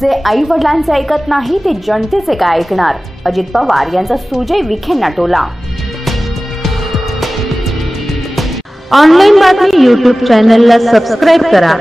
जे आई वडिलांचे ऐकत नाही ते जनतेचे काय ऐकणार? अजित पवार यांचा सुजय विखेंना टोला ऑनलाईन बातमी युट्यूब चॅनलला सबस्क्राईब करा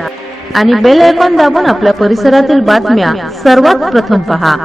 आणि बेल आयकॉन दाबून आपल्या परिसरातील बातम्या सर्वात प्रथम पहा.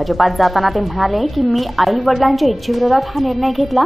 भाजपात जाताना ते म्हणाले की मी आई वडिलांच्या इच्छेविरोधात हा निर्णय घेतला.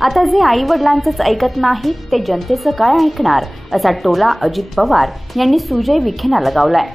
आता जे आई वडिलांचंच ऐकत नाहीत ते जनतेचं काय ऐकणार? असा टोला अजित पवार यांनी सुजय विखेंना लगावलाय.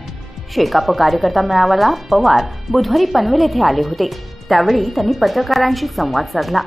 शेकाप कार्यकर्ता मेळाव्याला पवार बुधवारी पनवेल येथे आले होते. त्यावेळी त्यांनी पत्रकारांशी संवाद साधला.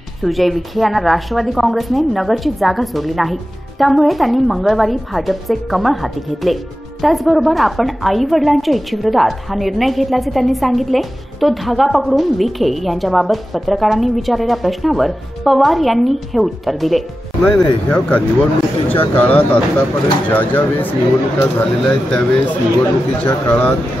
सुजय विखे यांना राष्ट्रवादी काँग्रेसने नगरची जागा सोडली नाही. त्यामुळे त्यांनी मंगळवारी भाजपचे कमळ हाती घेतले. त्याचबरोबर आपण आई वडिलांच्या इच्छेविरोधात हा निर्णय घेतल्याचे त्यांनी सांगितले. तो धागा पकडून विखे यांच्याबाबत पत्रकारांनी विचारलेल्या प्रश्नावर पवार यांनी हे उत्तर दिले. नाही नाही ह्या का निवडणुकीच्या काळात आतापर्यंत ज्या ज्या वेळेस निवडणुका झालेल्या आहेत त्यावेळेस निवडणुकीच्या काळात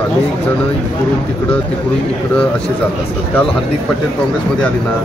अनेक जण इकडून तिकडं तिकडून इकडं असे जात असतात. काल हार्दिक पटेल काँग्रेसमध्ये आले ना?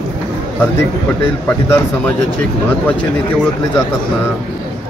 हार्दिक पटेल पाटीदार समाजाचे एक महत्त्वाचे नेते ओळखले जातात ना?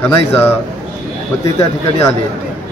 का नाही जा? मग ते त्या ठिकाणी आले.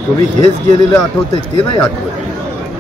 तुम्ही हेच गेलेलं आठवतंय ते नाही आठवत.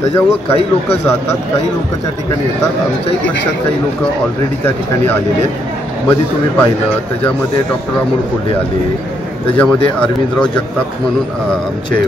त्याच्यामुळं काही लोक जातात काही लोक त्या ठिकाणी येतात. आमच्याही पक्षात काही लोक ऑलरेडी त्या ठिकाणी आलेले आहेत. मध्ये तुम्ही पाहिलं त्याच्यामध्ये डॉक्टर अमोल कोल्हे आले. त्याच्यामध्ये अरविंदराव जगताप म्हणून आमचे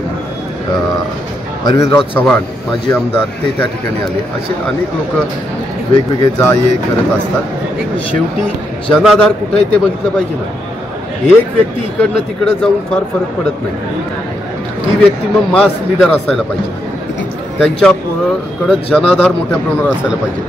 अरविंदराव चव्हाण माजी आमदार ते त्या ठिकाणी आले. असे अनेक लोक वेगवेगळे जा ये करत असतात. शेवटी जनाधार कुठे आहे ते बघितलं पाहिजे ना. एक व्यक्ती इकडनं तिकडं जाऊन फार फरक पडत नाही. ती व्यक्ती मग मास लीडर असायला पाहिजे. त्यांच्याकडं जनाधार मोठ्या प्रमाणावर असायला पाहिजे.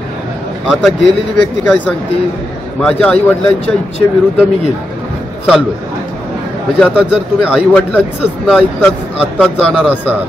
आता गेलेली व्यक्ती काय सांगते माझ्या आईवडिलांच्या इच्छेविरुद्ध मी गेलो चाललो आहे म्हणजे आता जर तुम्ही आईवडिलांचंच ना ऐकताच आत्ताच जाणार असाल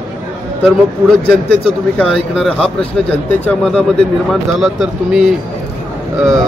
तर मग पुढं जनतेचं तुम्ही काय ऐकणार? आहे हा प्रश्न जनतेच्या मनामध्ये निर्माण झाला तर तुम्ही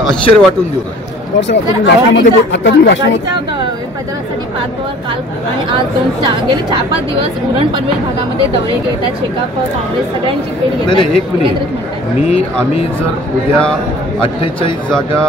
आश्चर्य वाटून देऊ नये साहेब आता तुम्ही प्रचारासाठी पाच पवार काल आणि आज दोन चार गेले चार पाच दिवस उरण पनवेल भागामध्ये दौरे घेतात शेकाप काँग्रेस सगळ्यांची भेट एक मिनिट. मी आम्ही जर उद्या अठ्ठेचाळीस जागा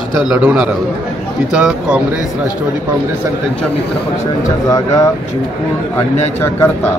जिथं लढवणार आहोत तिथं काँग्रेस राष्ट्रवादी काँग्रेस आणि त्यांच्या मित्रपक्षांच्या जागा जिंकून आणण्याच्या करता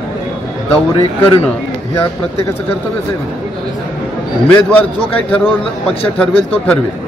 दौरे करणं हे प्रत्येकाचं कर्तव्यच आहे. ना उमेदवार जो काही ठरवलं पक्ष ठरवेल तो ठरवेल.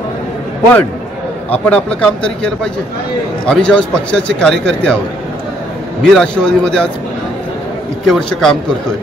पण आपण आपलं काम तरी केलं पाहिजे. आम्ही ज्यावेळेस पक्षाचे कार्यकर्ते आहोत मी राष्ट्रवादीमध्ये आज इतके वर्ष काम करतोय.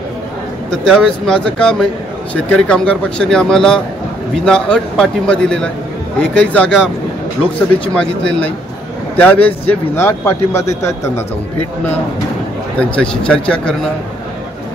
तर त्यावेळेस माझं काम आहे शेतकरी कामगार पक्षाने आम्हाला विनाअट पाठिंबा दिलेला आहे. एकही जागा लोकसभेची मागितलेली नाही. त्यावेळेस जे विनाअट पाठिंबा देत आहेत त्यांना जाऊन भेटणं त्यांच्याशी चर्चा करणं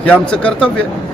हे आमचं कर्तव्य आहे.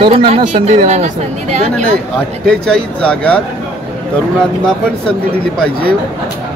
तरुणांना संधी देणार नाही नाही नाही किंवा- अठ्ठेचाळीस जागात तरुणांना पण संधी दिली पाहिजे.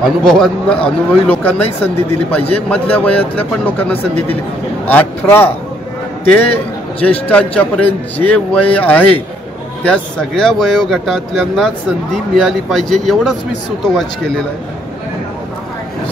अनुभवांना अनुभवी लोकांनाही संधी दिली पाहिजे. मधल्या वयातल्या पण लोकांना संधी दिली. अठरा ते ज्येष्ठांच्यापर्यंत जे वय आहे त्या सगळ्या वयोगटातल्यांना संधी मिळाली पाहिजे एवढंच मी सुतोवाच केलेला आहे.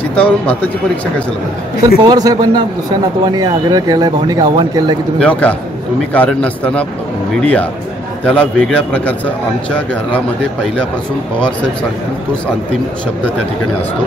शीतावरून भाताची परीक्षा कशाला पाहिजे? सर पवार साहेबांना दुसऱ्या नातवांनी आग्रह केलाय भावनिक आव्हान केलंय की तुम्ही हो का? तुम्ही कारण नसताना मीडिया त्याला वेगळ्या प्रकारचं आमच्या घरामध्ये पहिल्यापासून पवारसाहेब सांगतील तोच अंतिम शब्द त्या ठिकाणी असतो.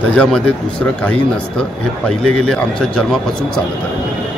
त्याच्यामध्ये दुसरं काही नसतं. हे पहिले गेले आमच्या जन्मापासून चालत आहे.